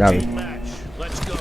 ရပြီ Team match. Let's go.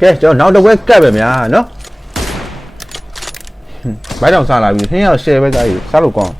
ကဲကျွန်တော်နောက်တစ်ဝက်ကတ်ပဲများနော်ဟွန်းဘိုင်းတော့စားလာပြီခင်းရောက် share ပဲသားကြီးစားလို့ကောင်း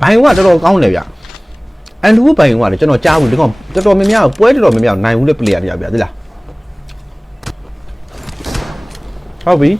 ဘိုင်းကတော်တော်ကောင်းတယ်ဗျအန်ဒူဘိုင်းကလည်းကျွန်တော်ကြားဘူးဒီကောင်တော်တော်များများပွဲတော်တော်များများနိုင်ဘူးတဲ့ player တွေဗျာသိလားဟုတ်ပြီ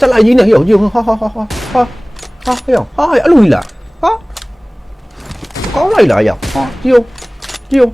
ဆက်လာကြီးနေဟေ့ဟေ့ဟာဟာဟာဟာဟာဟာဟေ့ဟာအဲ့လိုကြီးလားဟာကောင်းလိုက်လားရောက်ဟာကြည့်ကြည့်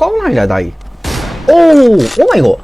ကောင်းလိုက်လားတာကြီးအိုး oh my god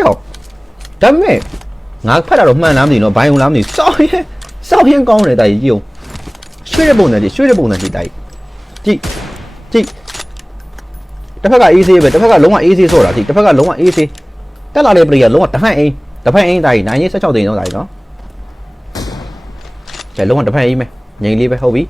ရောက်ဒါပေမဲ့ငါဖတ်တာတော့မှန်လားမသိဘူးနော်ဘိုင်ုံလားမသိဘူးစောက်ရင်စောက်ရင်ကောင်းတယ်တာကြီးကြည့်ရွှေတဲ့ပုံနဲ့ကြည့်ရွှေတဲ့ပုံနဲ့ကြည့်တာကြီးကြည့်ကြည့် တစ်ဖက်က easy ပဲတစ်ဖက်ကလုံးဝ easy ဆိုတာကြည့်တစ်ဖက်ကလုံးဝ easy တက်လာတဲ့ player လုံးဝတစ်ဖက်အိမ်တစ်ဖက်အိမ်တာကြီးနိုင်ရေး16တိန်တော့တာကြီးနော်ကျလုံးဝတစ်ဖက်အိမ်ပဲငိန်လေးပဲဟုတ်ပြီ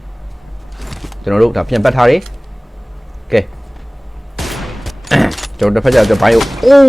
ကျွန်တော်တို့ဒါပြန်ပတ်ထားတယ်ကဲကျွန်တော်တစ်ဖက်ကျတော့ဘိုင်ယိုအိုး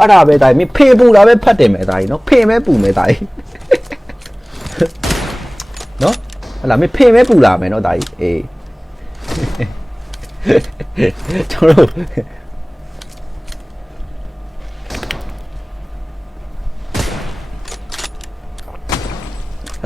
အဲ့ဒါပဲတာကြီးမင်းဖေးပူတာပဲဖတ်တယ်မယ်တာကြီးနော်ဖေးမဲပူမယ်တာကြီးနော်ဟလာမင်းဖေးမဲပူလာမယ်နော်တာကြီးအေး ကျွန်တော်တို့ဟ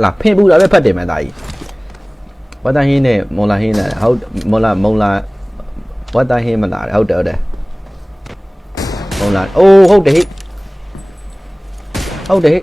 လာဖင်ပူတာပဲဖတ်တယ်မယ်သားကြီးဝတ်တဟင်းနဲ့မော်လာဟင်းနဲ့ဟုတ်မော်လာမုံလာဝတ်တဟင်းမလာဟုတ်တယ်ဟုတ်တယ်မုံလာအိုးဟုတ်တယ်ဟိဟုတ်တယ်ဟိ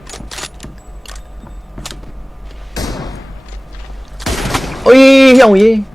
အိုးရောင်ကြီး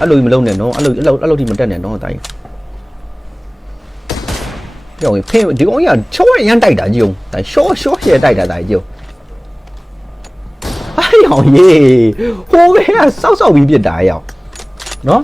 အဲ့လိုကြီးမလုံးနဲ့နော်အဲ့လိုအဲ့လိုအဲ့လိုဒီမတက်နဲ့နော်တာကြီးရောင်ကြီးဖင်ဒီကောင်ကြီးကချောရမ်းတိုက်တာကြီးုံဒါရှော့ရှော့ရှဲတိုက်တာတာကြီးုံအဲ့ရောင်ရေးဟိုဘဲကစောက်စောက်ပြီးပြစ်တာရောင်နော်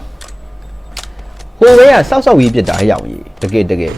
ဟိုဘဲကစောက်စောက်ပြီးပြစ်တာရောင်ရေးတကယ်တကယ်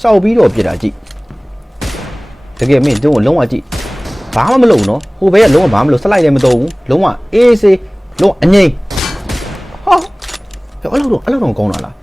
စောက်ပြီးတော့ပြစ်တာကြည့်တကယ်မင်းတို့လုံးဝကြည့်ဘာမှမလုပ်နော်ဟိုဘဲကလုံးဝဘာမှမလုပ်စလိုက်လည်းမတော်ဘူးလုံးဝအေးစေးလုံးဝအငိမ့်ဟာ အဲ့လိုတော့အဲ့လိုတော့ကောင်းတာလား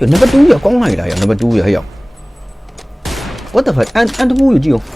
ယောနံပါတ်2ရောကောင်းလိုက်လားယောနံပါတ်2ရောဟဲ့ယော what the fuck အန်အန်တကူယူကြည့်အောင်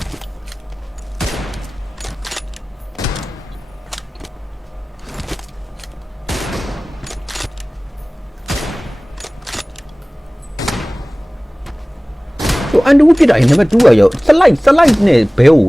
ဟိုအန်တူပြစ်တာရင်နံပါတ်2ကရောက်စလိုက်စလိုက်နဲ့ဘဲကို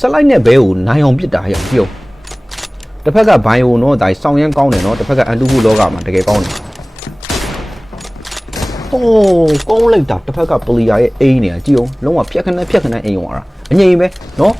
စလိုက်နဲ့ဘဲကိုနိုင်အောင်ပြစ်တာရောက်ပြုံး တစ်ဖက်ကဘိုင်ယိုနော်ဒါဆောင်းရမ်းကောင်းတယ်နော်တစ်ဖက်ကအလူဟုလောကမှာတကယ်ကောင်းတယ်ဟိုးကုန်းလိုက်တာတစ်ဖက်ကပလီယာရဲ့အိမ်နေတာကြည့်အောင်လုံးဝဖြက်ခနဲ့ဖြက်ခနဲ့အိမ်အောင်အားအငြိမ်ပဲနော်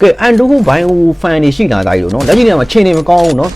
ကဲအန်ဒူဟုဘိုင်ဟူဖန်နေရှိလာတာကြီးလို့နော်လက်ရှိနေမှာချိန်နေမကောင်းဘူးနော်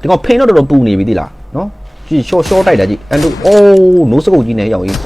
ဒီကောင်ဖိန်တော့တော်တော်ပူနေပြီတိလားနော်ကြည့်ရှော့ရှော့တိုက်တာကြည့်အန်ဒူအိုးနိုးစကုတ်ကြီးနဲ့ရောက်ရင်း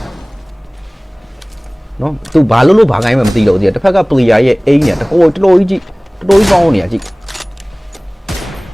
နော်သူဘာလို့လို့ဘာကိုင်းမှမသိတော့ဘူးတိလားတစ်ဖက်ကပလီယာရဲ့အိမ်နေတာတကောတော်ကြီးကြည့်တော်တော်ကြီးကောင်းနေတာကြည့်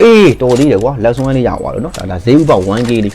အေးတော်သေးတယ်ကွာလက်စွမ်းလေးရသွားလို့နော်ဒါဒါဈေးဥပ 1k လေး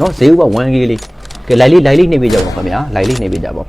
နော်ဈေးဥပ 1k လေးကဲလိုက်လေးလိုက်လေးနှိပ်ပေးကြပါခင်ဗျာလိုက်လေးနှိပ်ပေးကြပါ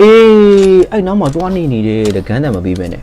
အေးအဲ့နောက်မှသွားနေနေတယ်တကန်းတယ်မပြီးပဲနဲ့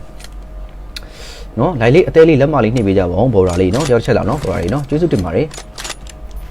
နော်လိုက်လေးအသေးလေးလက်မလေးနှိပ်ပေးကြပါဦးဘော်ရာလေးနော်ကြောက်ချက်လာနော်ဘော်ရာလေးနော်ကျေးဇူးတင်ပါတယ်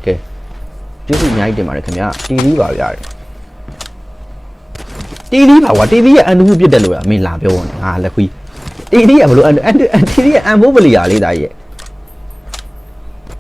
ကဲကျေးဇူးအများကြီးတင်ပါတယ်ခင်ဗျာတီဗီပါဗျာတီတီပါကွာတီတီရဲ့အန်တူပြစ်တယ်လို့အမင်းလာပြောနေဟာလက်ခွီးတီတီကဘလို့အန်အန်တီတီရဲ့အန်ဘိုးပလီယာလေးဒါရဲ့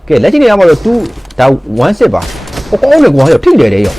ကဲလက်ချင်နေရမှာတော့ तू ဒါ1စစ်ပါဟိုကောင်းလေကွာရောထိတယ်တဲ့ရော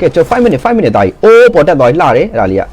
ကဲကျွန်တော်5 minute 5 minute ဒါကြီးအိုးပေါ်တက်သွားလှတယ်အဲ့ဒါလေးက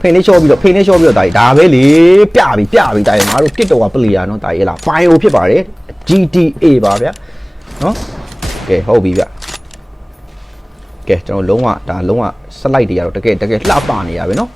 ဖိန်လေးရှော့ပြီးတော့ဖိန်လေးရှော့ပြီးတော့ဒါကြီးဒါပဲလေပြပြီပြပြီဒါကြီးငါတို့တစ်တော့ကပလီယာနော်ဒါကြီးလားဘိုင်ယိုဖြစ်ပါတယ် GTA ပါဗျာနော်ကဲဟုတ်ပြီဗျ ကဲကျွန်တော်လုံးဝဒါလုံးဝစလိုက်တွေကတော့တကယ်တကယ်လှပနေရပဲเนาะ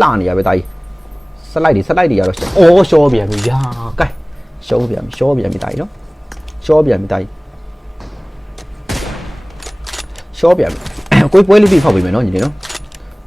လှနေရပဲတာကြီးစလိုက်တွေစလိုက်တွေကတော့အော်ရှောပြန်ပြီယာကဲ ရှောပြန်ပြီရှောပြန်ပြီတာကြီးเนาะရှောပြန်ပြီတာကြီးရှောပြန်ပြီကိုယ်ပွဲလေးပြီးဖောက်ပြီမယ်เนาะညီလေးเนาะ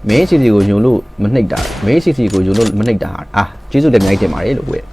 မင်းစီစီကိုညုံလို့မနှိပ်တာမင်းစီစီကိုညုံလို့မနှိပ်တာအာကျေးဇူးလည်းအများကြီးတင်ပါတယ်လို့ကိုယ်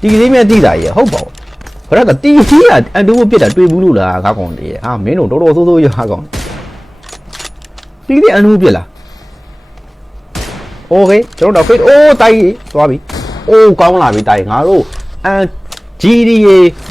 ဒီကလေးမြတ်တိတာကြီးဟုတ်ပါဘူးဘရတာတီတီကအန်တူကိုပြစ်တာတွေ့ဘူးလို့လားကားကောင်လေးဟာမင်းတို့တော်တော်ဆိုးဆိုးရွာကောင်တီတီအန်တူပြစ်လားโอเคကျွန်တော်တော့ face အိုးတိုက်သွားပြီ အိုးကောင်းလာပြီတိုက်ငါတို့အန် GDA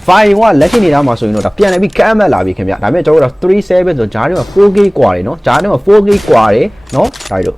ဖိုင်ကလက်ရှိနေတာမှာဆိုရင်တော့ဒါပြန်လည်းပြီးကမ်းမက်လာပြီခင်ဗျဒါပေမဲ့ကျွန်တော်တို့37ဆိုဂျားတွေမှာ 4K กว่าတယ်နော်ဂျားတွေမှာ 4K กว่าတယ်နော်ဒါတို့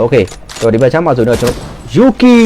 Okay တော့ဒီဘက်ချမ်းမှာဆိုတော့ကျွန်တော် Yuki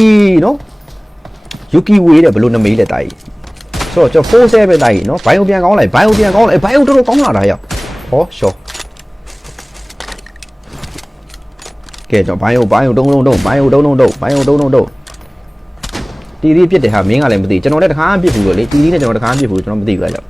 နော် Yuki ဝေးတယ်ဘယ်လိုနာမည်လဲတာကြီးဆိုတော့ကျွန်တော်47ပဲတာကြီးနော်ဘိုင်ယိုပြန်ကောင်းလိုက်ဘိုင်ယိုပြန်ကောင်းလိုက်ဘိုင်ယိုတော်တော်ကောင်းလာတာရောက်ဟောရှော့ကဲကျွန်တော်ဘိုင်ယိုဘိုင်ယိုတုံးတုံးတုံးဘိုင်ယိုတုံးတုံးတုံးဘိုင်ယိုတုံးတုံးတုံး တီတီပြစ်တယ်ဟာမင်းကလည်းမသိကျွန်တော်လည်းတခါမှပြစ်ဘူးလို့လေတီတီနဲ့ကျွန်တော်တခါမှပြစ်ဘူးကျွန်တော်မသိဘူးအဲ့ကြောင့်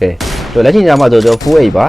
ကဲကျွန်တော်လက်ရှိညမှာဆိုကျွန်တော်48ပါ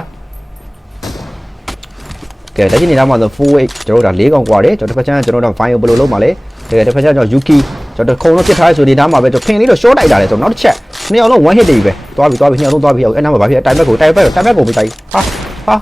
ကဲလက်ရှိနေတာမှာဆို48ကျွန်တော်တို့ဒါ၄កောင်กว่าတယ်ကျွန်တော်တစ်ဖက်ချမ်းကျွန်တော်တို့ file ဘယ်လိုလုပ်မှာလဲတကယ်တစ်ဖက်ချမ်းကျွန်တော် Yuki ကျွန်တော်ခုံတော့ပြစ်ထားရဆိုဒီနားမှာပဲကျွန်တော်ဖင်လေးတော့ short တိုက်တာလေဆိုတော့နောက်တစ်ချက်နှစ်ယောက်လုံး one hit တည်းပဲသွားပြီသွားပြီနှစ်ယောက်လုံးသွားပြီအဲ့နားမှာဘာဖြစ်လဲတိုင်ဘက်ကိုတိုင်ဘက်ကိုတိုင်ဘက်ကိုမတိုက်ဟာဟာ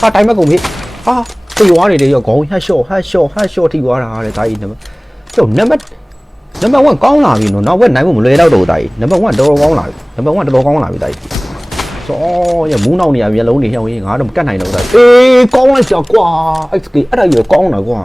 ဟာတိုင်ဘက်ကိုမေးဟာတေရွာနေတယ်ရောခေါင်းဟတ် short ဟတ် short ဟတ် short ထိသွားတာတဲ့ဒါကြီးနံပါတ် ကျွန်တော်နံပါတ်နံပါတ်1ကောင်းလာပြီနော်နောက်ဘက်နိုင်ဖို့မလွယ်တော့တော့ဒါကြီးနံပါတ်1တော်တော်ကောင်းလာပြီနံပါတ်1တော်တော်ကောင်းလာပြီဒါကြီးဆိုအော်ရမူးနောက်နေရမျက်လုံးတွေဟျောင်းရင်ငါတော့မကတ်နိုင်တော့ဒါအေးကောင်းလိုက်ကြကွာ XK အဲ့ဒါကြီးကောင်းတာကွာ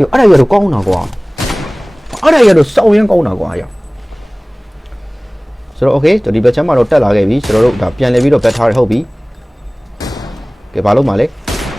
ယောအဲ့ဒါကြီးတော့ကောင်းတာကွာအဲ့ဒါရတော့စောင်းရင်ကောင်းတာကွာရဆိုတော့ okay ဒီဘက်ချမ်းမှာတော့တက်လာခဲ့ပြီကျွန်တော်တို့ဒါပြန်လဲပြီးတော့ဘက်ထားရဟုတ်ပြီကဲဘာလို့မှလဲ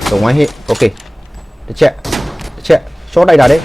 ဆို1 hit okay တစ်ချက်တစ်ချက် short တိုက်တာလေ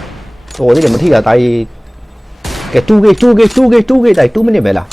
ဟိုလေးတွေမထိတာတာကြီးကဲ 2k 2k 2k 2k တိုက်2 minute ပဲလား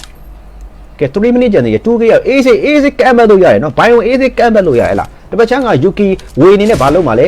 ကဲ3 minute ကျန်နေရ 2k ရ easy easy ကမ်ဘတ်လို့ရတယ်နော် bio easy ကမ်ဘတ်လို့ရတယ်လားဒီဘက်ချမ်းက yuki ဝေနေနဲ့ဘာလို့မှလဲ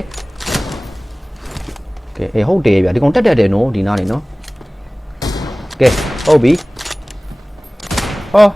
ကဲအေးဟုတ်တယ်ဗျဒီကောင်တက်တက်တယ်နော်ဒီနားနေနော်ကဲဟုတ်ပြီဟော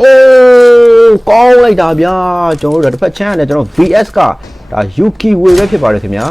အိုးကောင်းလိုက်တာဗျာကျွန်တော်တို့တစ်ဖက်ချမ်းရတယ်ကျွန်တော် VS ကဒါ Yuki Way ပဲဖြစ်ပါတယ်ခင်ဗျာ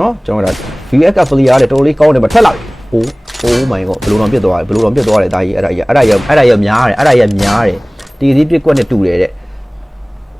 နော်ကျွန်တော်ဒါ VX affiliate ရတယ်တော်တော်လေးကောင်းတယ်မထွက်လာဘူးဟိုး oh my god ဘယ်လိုတော့ပြစ်သွားတယ်ဘယ်လိုတော့ပြစ်သွားတယ်ဒါကြီးအဲ့ဒါကြီးအဲ့ဒါရအဲ့ဒါရများတယ်အဲ့ဒါရများတယ်တီသီးပြစ်ကွက်နဲ့တူတယ်တဲ့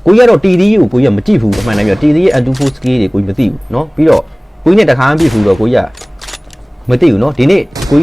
ကိုကြီးကတော့တီသီးကိုကိုကြီးကမကြည့်ဘူးအမှန်တမ်းပြောတီသီးရဲ့ Antufu skill တွေကိုကြီးမသိဘူးနော်ပြီးတော့ကိုကြီးနဲ့တခါမှပြစ်ဘူးတော့ကိုကြီးကမသိဘူးနော်ဒီနေ့ကို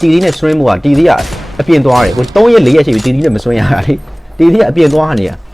ကြီးတီသီးနဲ့ဆွင်းမှုကတီသီးကအပြင်သွားတယ်ကို၃ရက်၄ရက်ရှိပြီတီသီးနဲ့မဆွင်းရတာလေတီသီးကအပြင်သွားနေရတာ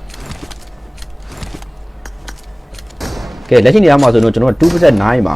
ကဲလက်ရှိနေရာမှာဆိုတော့ကျွန်တော်2%9ပါ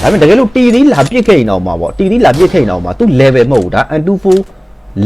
ဒါပေမဲ့တကယ်လို့တီတီလာပြစ်ခဲ့ရင်တော့မှာပေါ့တီတီလာပြစ်ခဲ့ရင်တော့မှာသူ level မဟုတ်ဘူးဒါ N24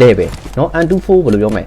level เนาะ N24 ဘယ်လိုပြောမလဲ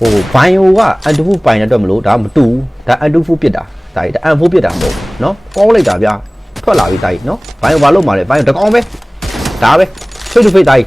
ဟို bio က N24 ပိုင်တဲ့အတွက်မလို့ဒါမတူဘူးဒါ N24 ပြစ်တာဒါကြီးဒါ N4 ပြစ်တာမဟုတ်ဘူးเนาะကောင်းလိုက်တာဗျာထွက်လာပြီဒါကြီးเนาะ bio ဘာလို့မှာလဲ bio တကောင်ပဲ ဒါပဲဆွေးတူဖိတ်တိုင်း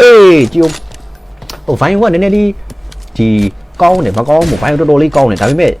အေးကြည့်ဦးဟိုဘိုင်းကနည်းနည်းလေးဒီကောင်းတယ်မကောင်းဘူးဘိုင်းတော်တော်လေးကောင်းတယ်ဒါပေမဲ့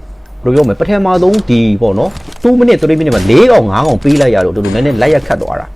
ဘယ်လိုပြောမလဲပထမဆုံးဒီပေါ့နော်2မိနစ်3မိနစ်မှာ4កောင်5កောင်ပေးလိုက်ရတော့တော်တော်နည်းနည်းလက်ရက်ခတ်သွားတာ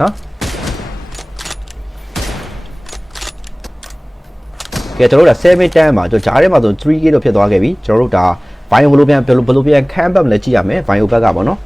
နော်ကဲကျွန်တော်တို့ဒါ7 10မှာကျွန်တော်ဂျားထဲမှာဆို 3k တော့ဖြစ်သွားခဲ့ပြီကျွန်တော်တို့ဒါဘိုင်းဘလိုပြန်ဘလိုဘလိုပြန်ခမ်းပတ်မလဲကြည့်ရမယ်ဘိုင်းဘက်ကပေါ့နော်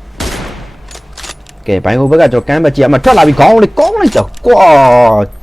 ကဲဘိုင်ယိုဘက်ကကျွန်တော်ကမ်းဘက်ကြည့်အမထွက်လာပြီခေါင်းလေးကောင်းလိုက်တော့ကွာ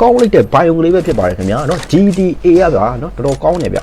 ကောင်းလိုက်တဲ့ဘိုင်ယိုလေးပဲဖြစ်ပါတယ်ခင်ဗျာနော် GTA ရပါနော်တော်တော်ကောင်းနေဗျ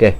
ကဲ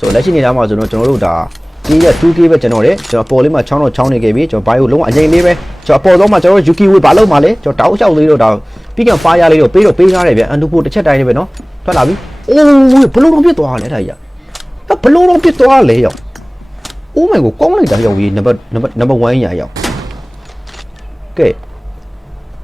ဆိုလက်ရှိနေတာမှာဆိုတော့ကျွန်တော်တို့ဒါကြီးရ 2K ပဲကျွန်တော်လေကျွန်တော်ပေါ်လေးမှာချောင်းတော့ချောင်းနေခဲ့ပြီကျွန်တော်ဘိုင်ယိုလုံးဝအရင်လေးပဲကျွန်တော်ပေါ်တော့မှာကျွန်တော် Yuki ဝေးဘာလို့မှာလဲကျွန်တော်တောက်လျှောက်လေးတော့ဒါပြီးကန် fire လေးတော့ပေးတော့ပေးထားတယ်ဗျအန်တူဖို့တစ်ချက်တိုင်းလေးပဲနော်ထွက်လာပြီအိုးဘလို့တော့ပြစ်သွားလဲအဲ့ဒါကြီးဘလို့တော့ပြစ်သွားလဲရောက် Oh my god ကောင်းလိုက်တာရောက်ကြီးနံပါတ်နံပါတ်နံပါတ်1ရာရောက်ကဲ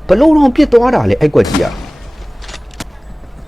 ဘလို့တော့ပြစ်သွားတာလေအဲ့ကွက်ကြီးอ่ะ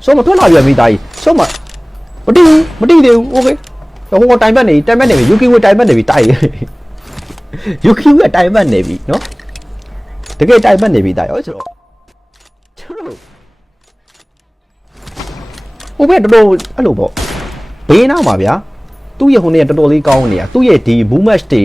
စောမထွက်လာပြန်မိသားကြီးစောမမတိဘူးမတိသေးဘူးโอเค ဟိုတိုင်ပတ်နေတိုင်ပတ်နေပြီ UK ဝတိုင်ပတ်နေပြီတိုက် UK ဝတိုင်ပတ်နေပြီเนาะတကယ်တိုင်ပတ်နေပြီတိုက်ဟောဆိုတော့ကျွန်တော်ဟိုဘက်တော်တော်အဲ့လိုပေါ့ဘေးနားမှာဗျာ သူ့ရဲ့ဟိုနေ့ကတော်တော်လေးကောင်းနေရသူ့ရဲ့ဒီ boom match တွေ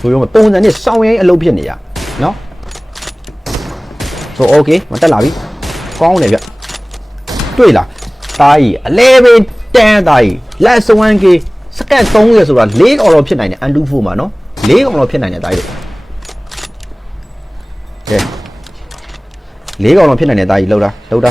ဘယ်လိုမျိုးပုံစံနဲ့စောင်းရင်အလုပ်ဖြစ်နေရနော်ဆို okay မတက်လာပြီကောင်းတယ်ဗျတွေ့လားတာကြီးအလဲပဲတန်းတာကြီးလက် စဝမ်းကေစကတ်30ဆိုတာ၄កောင်တော့ဖြစ်နိုင်တယ် undo 4မှာနော်၄កောင်တော့ဖြစ်နိုင်တယ်တာကြီးကဲ၄កောင်တော့ဖြစ်နိုင်တယ်တာကြီးလှုပ်တာလှုပ်တာ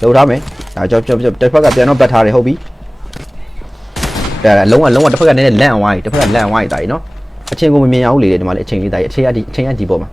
လှုပ်ထားမယ်ဒါကြောကြောတစ်ဖက်ကပြန်တော့ပတ်ထားတယ်ဟုတ်ပြီ ဒါလုံးဝလုံးဝတစ်ဖက်ကနည်းနည်းလန့်အောင်ဝိုင်းတစ်ဖက်ကလန့်အောင်ဝိုင်းတာကြီးနော်အချိန်ကိုမမြင်ရဘူးလေဒီမှာလေအချိန်လေးတာကြီးအချိန်ကဒီအချိန်ကဒီပေါ်မှာ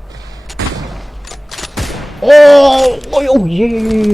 အိုးအိုးအိုးယေ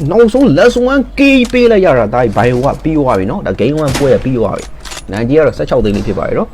နောက်ဆုံး lesson 1 key ပေးလိုက်ရတာဒါကြီးဘိုင်ယိုကပြီးသွားပြီနော်ဒါ game 1ပွဲပြီးသွားပြီ နိုင်ကြီးကတော့16သိန်းလေးဖြစ်ပါတယ်နော်က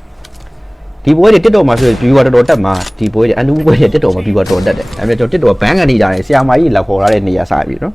ဒီပွဲတွေ TikTok မှာဆိုရင် viewer တော်တော်တက်မှာဒီပွဲတွေအလူပွဲတွေ TikTok မှာ viewer တော်တော်တက်တယ်အဲ့ဒါပေမဲ့ကျွန်တော် TikTok ဘန်းကနေကြတယ်ဆရာမကြီးလောက်ခေါ်ရတဲ့နေရာစပြီနော်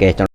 ကဲကျွန်တော်